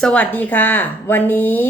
สวัสดีค่ะ วันนี้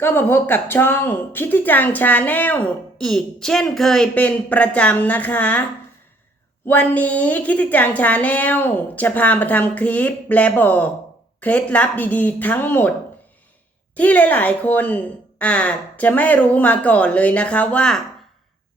ก็มาพบกับช่องคิดที่จังชาแนลอีกเช่นเคยเป็นประจำนะคะ วันนี้คิดที่จังชาแนลจะพามาทำคลิปและบอกเคล็ดลับดีๆ ทั้งหมด ที่หลายๆ คนอาจจะไม่รู้มาก่อนเลยนะคะว่า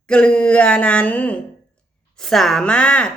เกลือนั้น สามารถ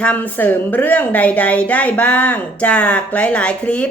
ทำเสริมเรื่องใด ๆ ได้บ้างจากหลายๆ คลิป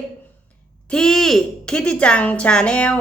ที่คิดที่จังชาแนล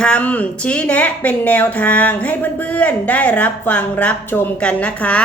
ทำชี้แนะเป็นแนวทางให้เพื่อนๆได้รับฟังรับชมกันนะคะ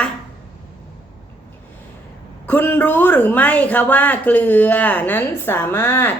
คุณรู้หรือไม่คะว่าเกลือนั้นสามารถ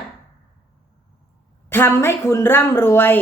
ทำให้คุณร่ำรวย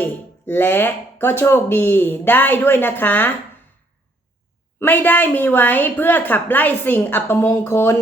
และก็โชคดีได้ด้วยนะคะ ไม่ได้มีไว้เพื่อขับไล่สิ่งอัปมงคล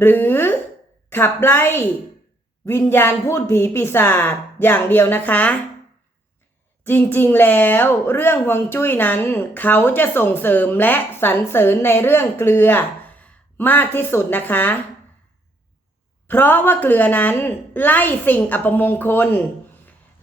หรือขับไล่ วิญญาณพูดผีปีศาจอย่างเดียวนะคะ จริงๆแล้วเรื่องฮวงจุ้ยนั้น เขาจะส่งเสริมและสรรเสริญในเรื่องเกลือมากที่สุดนะคะ เพราะว่าเกลือนั้น ไล่สิ่งอัปมงคล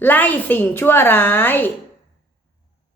ไล่สิ่งชั่วร้าย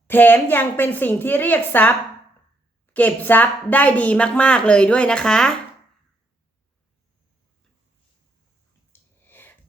แถมยังเป็นสิ่งที่เรียกทรัพย์ เก็บทรัพย์ได้ดีมากๆเลยด้วยนะคะ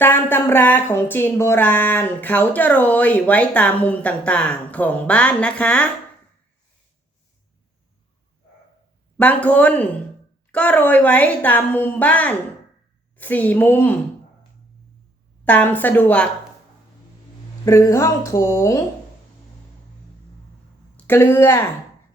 ตามตำราของจีนโบราณ เขาจะโรยไว้ตามมุมต่างๆของบ้านนะคะ บางคนก็โรยไว้ตามมุมบ้านสี่มุม ตามสะดวก หรือห้องโถง เกลือ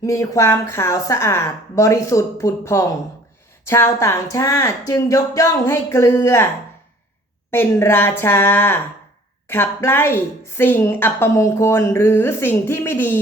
มีความขาวสะอาดบริสุทธิ์ผุดผ่อง ชาวต่างชาติจึงยกย่องให้เกลือ เป็นราชา ขับไล่สิ่งอัปมงคลหรือสิ่งที่ไม่ดี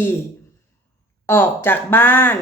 ออกจากบ้าน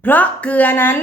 เพราะเกลือนั้น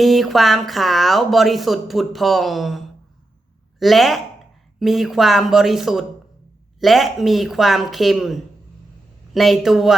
มีความขาวบริสุทธิ์ผุดผ่อง และมีความบริสุทธิ์ และมีความเค็ม ในตัว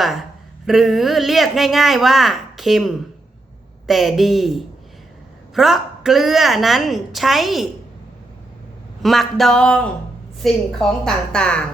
หรือเรียกง่ายๆว่าเค็ม แต่ดี เพราะเกลือนั้นใช้หมักดองสิ่งของต่าง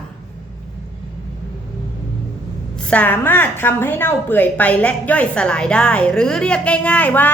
ๆ สามารถทำให้เน่าเปื่อยไปและย่อยสลายได้ หรือเรียกง่าย ๆว่า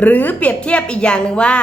หรือเปรียบเทียบอีกอย่างหนึ่งว่า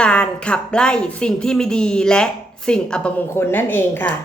การขับไล่สิ่งที่ไม่ดีและสิ่งอัปมงคลนั่นเองค่ะ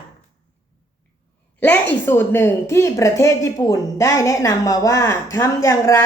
และอีกสูตรหนึ่งที่ประเทศญี่ปุ่นได้แนะนำมาว่าทำอย่างไร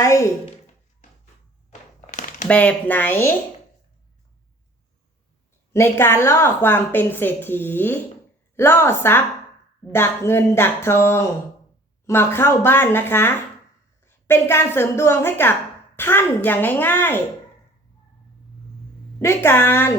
แบบไหน ในการล่อความเป็นเศรษฐี ล่อทรัพย์ ดักเงินดักทอง มาเข้าบ้านนะคะ เป็นการเสริมดวงให้กับท่านอย่างง่ายๆ ด้วยการ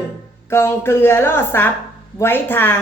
กองเกลือล่อทรัพย์ไว้ทาง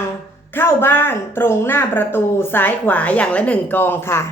เข้าบ้านตรงหน้าประตูซ้ายขวาอย่างละหนึ่งกองค่ะ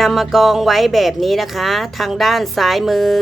นำมากองไว้แบบนี้นะคะ ทางด้านซ้ายมือ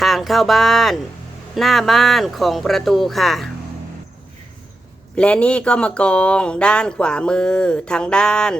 ทางเข้าบ้าน หน้าบ้านของประตูค่ะ และนี่ก็มากองด้านขวามือ ทางด้าน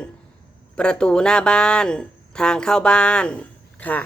ประตูหน้าบ้าน ทางเข้าบ้านค่ะ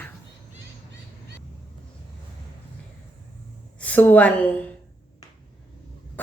ส่วน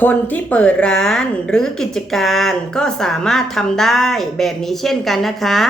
คนที่เปิดร้านหรือกิจการก็สามารถทำได้แบบนี้เช่นกันนะคะ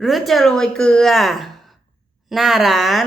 หรือจะโรยเกลือ หน้าร้าน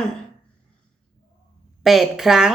แปดครั้ง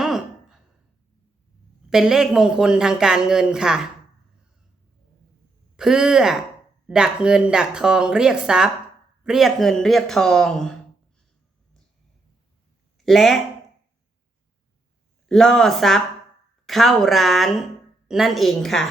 เป็นเลขมงคลทางการเงินค่ะ เพื่อดักเงินดักทองเรียกทรัพย์ เรียกเงินเรียกทอง และล่อทรัพย์ เข้าร้านนั่นเองค่ะ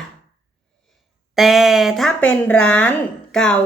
แต่ถ้าเป็นร้านเก่า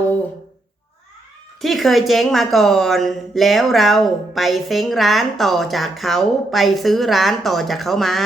ที่เคยเจ๊งมาก่อน แล้วเราไปเซ้งร้านต่อจากเขาไปซื้อร้านต่อจากเขามา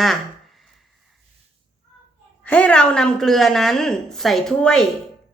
ให้เรานำเกลือนั้นใส่ถ้วย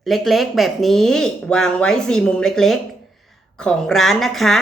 เล็กๆ แบบนี้วางไว้สี่มุมเล็กๆ ของร้านนะคะ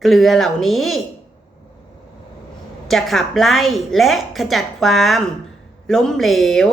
เกลือเหล่านี้ จะขับไล่และขจัดความ ล้มเหลว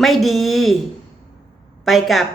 ไม่ดี ไปกับ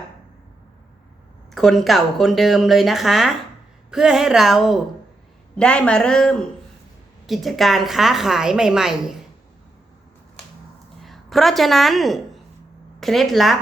คนเก่าคนเดิมเลยนะคะ เพื่อให้เราได้มาเริ่มกิจการค้าขายใหม่ ๆ เพราะฉะนั้น เคล็ดลับ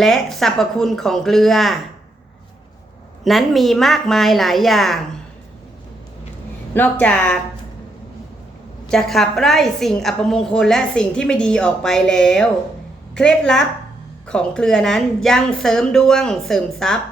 และสรรพคุณของเกลือ นั้นมีมากมายหลายอย่าง นอกจากจะขับไล่สิ่งอัปมงคลและสิ่งที่ไม่ดีออกไปแล้ว เคล็ดลับของเกลือนั้นยังเสริมดวงเสริมทรัพย์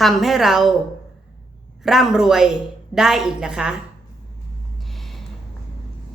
ทำให้เราร่ำรวยได้อีกนะคะ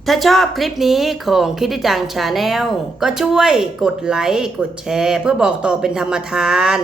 ถ้าชอบคลิปนี้ของคิดจังชาแนลก็ช่วยกดไลค์กดแชร์ เพื่อบอกต่อเป็นธรรมทาน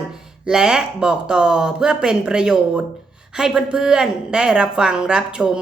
และบอกต่อเพื่อเป็นประโยชน์ ให้เพื่อนๆได้รับฟังรับชม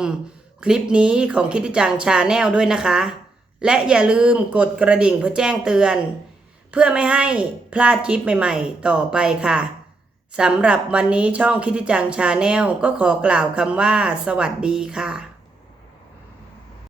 คลิปนี้ของคิติจังชาแนลด้วยนะคะ และอย่าลืมกดกระดิ่งเพื่อแจ้งเตือน เพื่อไม่ให้พลาดคลิปใหม่ๆ ต่อไปค่ะสำหรับวันนี้ช่องคิติจังชาแนลก็ขอกล่าวคำว่า สวัสดีค่ะ